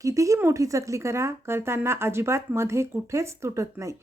कितीही मोठी चकली करा करताना अजिबात मध्ये कुठेच तुटत नाही.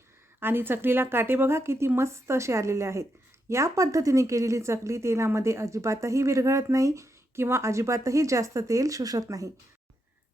आणि चकलीला काटे बघा किती मस्त असे आलेले आहेत. या पद्धतीने केलेली चकली तेलामध्ये अजिबातही विरघळत नाही किंवा अजिबातही जास्त तेल शोषत नाही.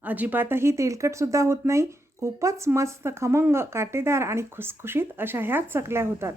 अजिबातही तेलकटसुद्धा होत नाही. खूपच मस्त खमंग काटेदार आणि खुसखुशीत अशा ह्याच चकल्या होतात.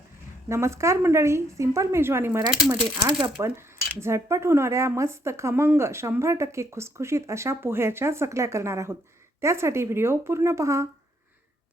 नमस्कार मंडळी सिंपल मेजवानी मराठीमध्ये आज आपण झटपट होणाऱ्या मस्त खमंग शंभर टक्के खुसखुशीत अशा पोह्याच्या चकल्या करणार आहोत. त्यासाठी व्हिडिओ पूर्ण पहा.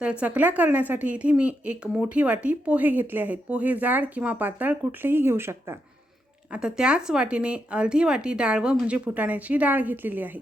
तर चकल्या करण्यासाठी इथे मी एक मोठी वाटी पोहे घेतले आहेत. पोहे जाड किंवा पातळ कुठलेही घेऊ शकता. आता त्याच वाटीने अर्धी वाटी डाळवं म्हणजे फुटाण्याची डाळ घेतलेली आहे.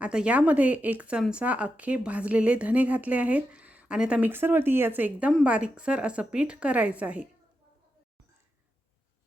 आता यामध्ये एक चमचा अख्खे भाजलेले धने घातले आहेत आणि आता मिक्सरवरती याचं एकदम बारीकसर असं पीठ करायचं आहे.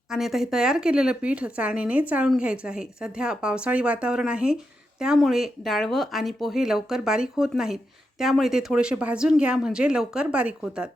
आणि आता हे तयार केलेलं पीठ चाळणीने चाळून घ्यायचं आहे. सध्या पावसाळी वातावरण आहे. त्यामुळे डाळवं आणि पोहे लवकर बारीक होत नाहीत. त्यामुळे ते थोडेसे भाजून घ्या म्हणजे लवकर बारीक होतात.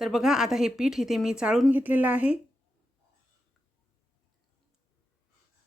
तर बघा आता हे पीठ इथे मी चाळून घेतलेलं आहे.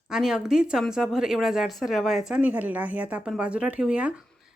आणि अगदी चमचाभर एवढा जाडसर रवा याचा निघालेला आहे. आता आपण बाजूला ठेवूया.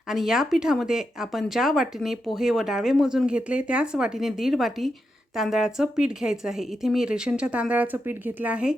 आणि या पिठामध्ये आपण ज्या वाटीने पोहे व डाळवे मोजून घेतले त्याच वाटीने दीड वाटी तांदळाचं पीठ घ्यायचं आहे. इथे मी रेशनच्या तांदळाचं पीठ घेतलं आहे.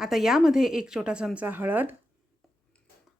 आता यामध्ये एक छोटा चमचा हळद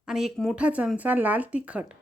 आणि एक मोठा चमचा लाल तिखट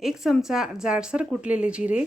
एक चमचा जाडसर कुटलेले जिरे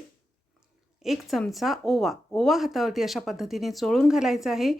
एक चमचा ओवा. ओवा हातावरती अशा पद्धतीने चोळून घालायचं आहे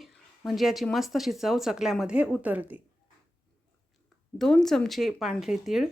म्हणजे याची मस्त अशी चव चकल्यामध्ये उतरते. दोन चमचे पांढरे तीळ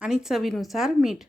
आणि चवीनुसार मीठ.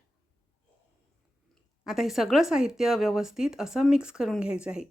आता हे सगळं साहित्य व्यवस्थित असं मिक्स करून घ्यायचं आहे.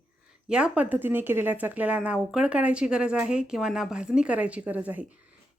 या पद्धतीने केलेल्या चकल्याला ना उकळ काढायची गरज आहे किंवा ना भाजणी करायची गरज आहे.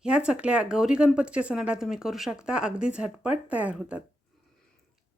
ह्या चकल्या गौरी गणपतीच्या सणाला तुम्ही करू शकता अगदी झटपट तयार होतात.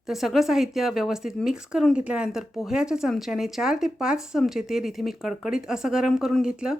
तर सगळं साहित्य व्यवस्थित मिक्स करून घेतल्यानंतर पोह्याच्या चमच्याने चार ते पाच चमचे तेल इथे मी कडकडीत असं गरम करून घेतलं.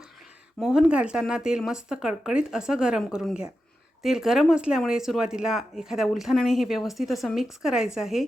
मोहन घालताना तेल मस्त कडकडीत असं गरम करून घ्या. तेल गरम असल्यामुळे सुरुवातीला एखाद्या उलथानाने हे व्यवस्थित असं मिक्स करायचं आहे.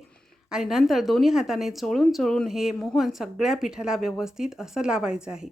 आणि नंतर दोन्ही हाताने चोळून चोळून हे मोहन सगळ्या पिठाला व्यवस्थित असं लावायचं आहे.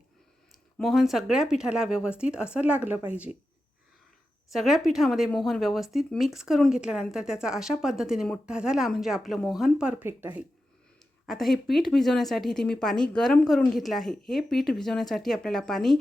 मोहन सगळ्या पिठाला व्यवस्थित असं लागलं पाहिजे. सगळ्या पिठामध्ये मोहन व्यवस्थित मिक्स करून घेतल्यानंतर त्याचा अशा पद्धतीने मोठा झाला म्हणजे आपलं मोहन परफेक्ट आहे. आता हे पीठ भिजवण्यासाठी इथे मी पाणी गरम करून घेतलं आहे. हे पीठ भिजवण्यासाठी आपल्याला पाणी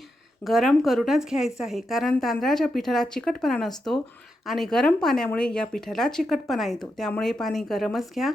गरम करूनच घ्यायचं आहे. कारण तांदळाच्या पिठाला चिकटपणा नसतो आणि गरम पाण्यामुळे या पिठाला चिकटपणा येतो. त्यामुळे पाणी गरमच घ्या.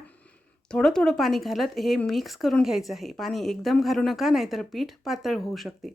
थोडं थोडं पाणी घालत हे मिक्स करून घ्यायचं आहे. पाणी एकदम घालू नका नाहीतर पीठ पातळ होऊ शकते.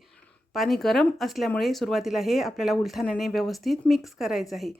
पाणी गरम असल्यामुळे सुरुवातीला हे आपल्याला उलथाण्याने व्यवस्थित मिक्स करायचं आहे.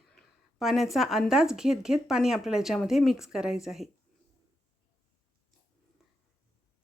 पाण्याचा अंदाज घेत घेत पाणी आपल्याला याच्यामध्ये मिक्स करायचं आहे.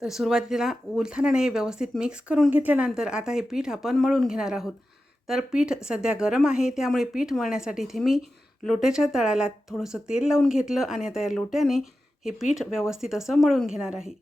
तर सुरुवातीला उलथाण्याने व्यवस्थित मिक्स करून घेतल्यानंतर आता हे पीठ आपण मळून घेणार आहोत. तर पीठ सध्या गरम आहे त्यामुळे पीठ मळण्यासाठी इथे मी लोट्याच्या तळाला थोडंसं तेल लावून घेतलं आणि आता या लोट्याने हे पीठ व्यवस्थित असं मळून घेणार आहे.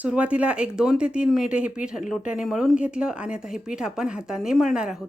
सुरुवातीला एक दोन ते तीन मिनिटे हे पीठ लोट्याने मळून घेतलं आणि आता हे पीठ आपण हाताने मळणार आहोत.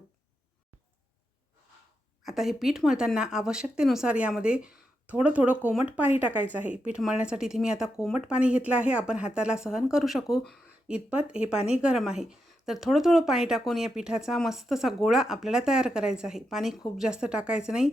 आता हे पीठ मळताना आवश्यकतेनुसार यामध्ये थोडं थोडं कोमट पाणी टाकायचं आहे. पीठ मळण्यासाठी इथे मी आता कोमट पाणी घेतलं आहे. आपण हाताला सहन करू शकू. इतपत हे पाणी गरम आहे. तर थोडं थोडं पाणी टाकून या पिठाचा मस्तसा गोळा आपल्याला तयार करायचा आहे. पाणी खूप जास्त टाकायचं नाही.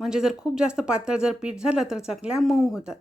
म्हणजे जर खूप जास्त पातळ जर पीठ झालं तर चकल्या मऊ होतात.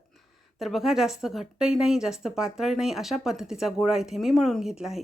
तर बघा जास्त घट्टही नाही जास्त पातळ नाही अशा पद्धतीचा गोळा इथे मी मळून घेतला आहे.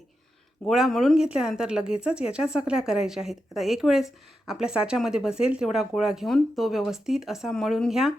गोळा मळून घेतल्यानंतर लगेचच याच्या चकल्या करायच्या आहेत. आता एक वेळेस आपल्या साच्यामध्ये बसेल तेवढा गोळा घेऊन तो व्यवस्थित असा मळून घ्या.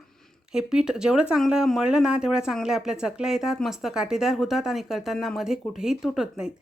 हे पीठ जेवढं चांगलं मळलं ना तेवढ्या चांगल्या आपल्या चकल्या येतात मस्त काटेदार होतात आणि करताना मध्ये कुठेही तुटत नाहीत.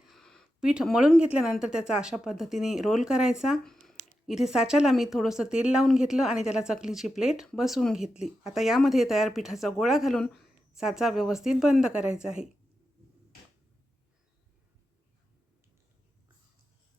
पीठ मळून घेतल्यानंतर त्याचा अशा पद्धतीने रोल करायचा. इथे साच्याला मी थोडंसं तेल लावून घेतलं आणि त्याला चकलीची प्लेट बसवून घेतली. आता यामध्ये तयार पिठाचा गोळा घालून साचा व्यवस्थित बंद करायचा आहे.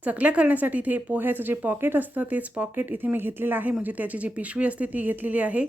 चकल्या करण्यासाठी इथे पोह्याचं जे पॉकेट असतं तेच पॉकेट इथे मी घेतलेलं आहे. म्हणजे त्याची जी पिशवी असते ती घेतलेली आहे.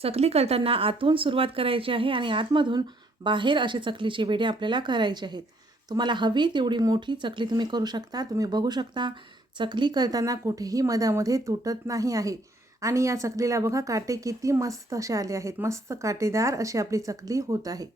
चकली करताना आतून सुरुवात करायची आहे आणि आतमधून बाहेर असे चकलीचे वेडे आपल्याला करायचे आहेत. तुम्हाला हवी तेवढी मोठी चकली तुम्ही करू शकता तुम्ही बघू शकता. चकली करताना कुठेही मधामध्ये तुटत नाही आहे. आणि या चकलीला बघा काटे किती मस्त असे आले आहेत. मस्त काटेदार अशी आपली चकली होत आहे.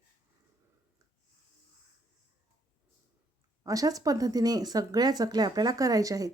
अशाच पद्धतीने सगळ्या चकल्या आपल्याला करायच्या आहेत.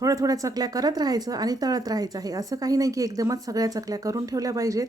थोड्या थोड्या चकल्या करत राहायचं आणि तळत राहायचं आहे. असं काही नाही की एकदमच सगळ्या चकल्या करून ठेवल्या पाहिजेत.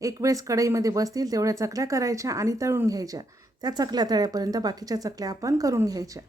एक वेळेस कढईमध्ये बसतील तेवढ्या चकल्या करायच्या आणि तळून घ्यायच्या. त्या चकल्या तळ्यापर्यंत बाकीच्या चकल्या आपण करून घ्यायच्या.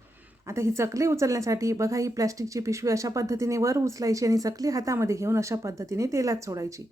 आता ही चकली उचलण्यासाठी बघा ही प्लॅस्टिकची पिशवी अशा पद्धतीने वर उचलायची आणि चकली हातामध्ये घेऊन अशा पद्धतीने तेलात सोडायची.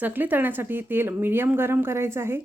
चकली तळण्यासाठी तेल मिडियम गरम करायचं आहे.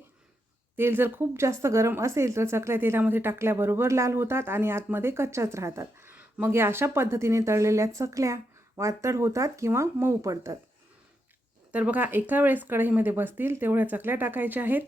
तेल जर खूप जास्त गरम असेल तर चकल्या तेलामध्ये टाकल्याबरोबर लाल होतात आणि आतमध्ये कच्च्याच राहतात. मग या अशा पद्धतीने तळलेल्या चकल्या वातड होतात किंवा मऊ पडतात. तर बघा एका वेळेस कढईमध्ये बसतील तेवढ्या चकल्या टाकायच्या आहेत.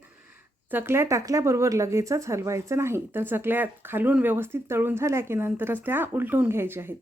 चकल्या टाकल्याबरोबर लगेचच हलवायचं नाही. तर चकल्या खालून व्यवस्थित तळून झाल्या की नंतरच त्या उलटून घ्यायच्या आहेत.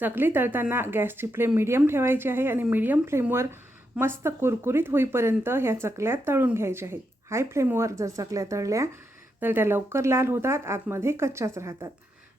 चकली तळताना गॅसची फ्लेम मीडियम ठेवायची आहे आणि मीडियम फ्लेमवर मस्त कुरकुरीत होईपर्यंत ह्या चकल्या तळून घ्यायच्या आहेत. हाय फ्लेमवर जर चकल्या तळल्या तर त्या लवकर लाल होतात आतमध्ये कच्च्याच राहतात.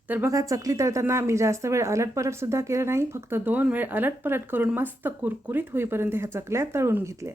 तर बघा चकली तळताना मी जास्त वेळ अलटपलटसुद्धा केलं नाही. फक्त दोन वेळ अलटपलट करून मस्त कुरकुरीत होईपर्यंत ह्या चकल्या तळून घेतल्या.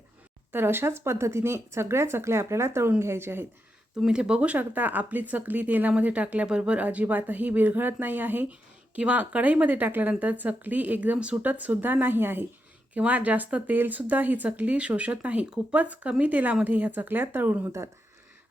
तर अशाच पद्धतीने सगळ्या चकल्या आपल्याला तळून घ्यायच्या आहेत. तुम्ही इथे बघू शकता आपली चकली तेलामध्ये टाकल्याबरोबर अजिबातही विरघळत नाही आहे किंवा कढईमध्ये टाकल्यानंतर चकली एकदम सुटतसुद्धा नाही आहे किंवा जास्त तेलसुद्धा ही चकली शोषत नाही. खूपच कमी तेलामध्ये ह्या चकल्या तळून होतात.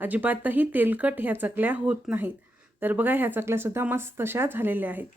अजिबातही तेलकट ह्या चकल्या होत नाहीत. तर बघा ह्या चकल्यासुद्धा मस्त अशा झालेल्या आहेत.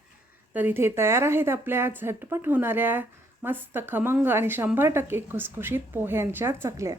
तर इथे तयार आहेत आपल्या झटपट होणाऱ्या मस्त खमंग आणि शंभर टक्के खुसखुशीत पोह्यांच्या चकल्या.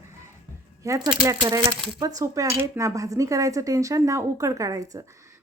ह्या चकल्या करायला खूपच सोप्या आहेत. ना भाजणी करायचं टेन्शन ना उकड काढायचं.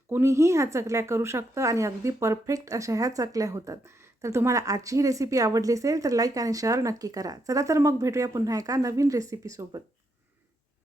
कुणीही ह्या चकल्या करू शकतं आणि अगदी परफेक्ट अशा ह्या चकल्या होतात. तर तुम्हाला आजची रेसिपी आवडली असेल तर लाईक आणि शेअर नक्की करा. चला तर मग भेटूया पुन्हा एका नवीन रेसिपीसोबत